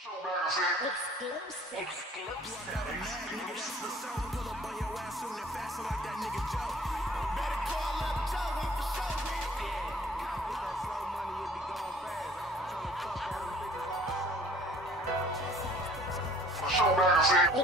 Exclusive.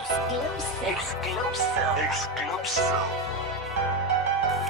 Exclusive. Exclusive. Exclusive.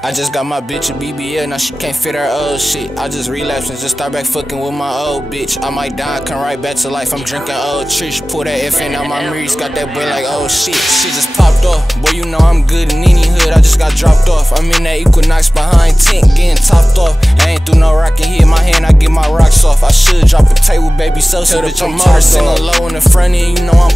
I just got my bitch a BBL, now she can't fit her old shit. I just relapsed and just start back fucking with my old bitch. I might die, come right back to life. I'm drinking old trish. Pull that F in out my mirrors, got that boy like, oh shit. Shit just popped off. Boy, you know I'm good in any hood. I just got dropped off. I'm in that Equinox behind tent, getting topped off. I ain't through no rockin' hit my hand, I get my rocks off. I should drop a table, baby, so so the promoter singing low in the front end. You know I'm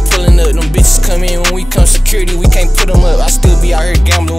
pulling up. Them bitches come in when we come security, we can't put them up. I still be out here gambling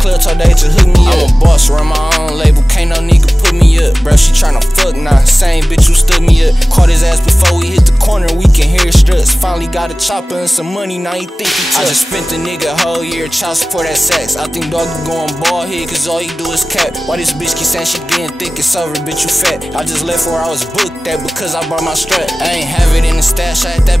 club, just hook me up. I'm a boss, run my own label, can't no nigga put me up. Bro, she tryna fuck now. Same bitch who stood me up. Caught his ass before we hit the corner, we can hear struts. Finally got a chopper and some money, now he think he. I just spent the nigga whole year child support that sex. I think dog going bald cause all he do is cap. Why this bitch keep saying she getting thick, it's over, bitch, you fat. I just left where I was booked at because I brought my strap. I ain't have it in the stash, I had that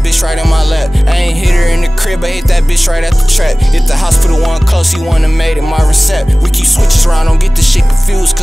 bitch right in my lap. I ain't hit her in the crib, I hit that bitch right at the trap. Hit the hospital one close, he wanna made it my recept. We keep switches around, don't get this shit confused.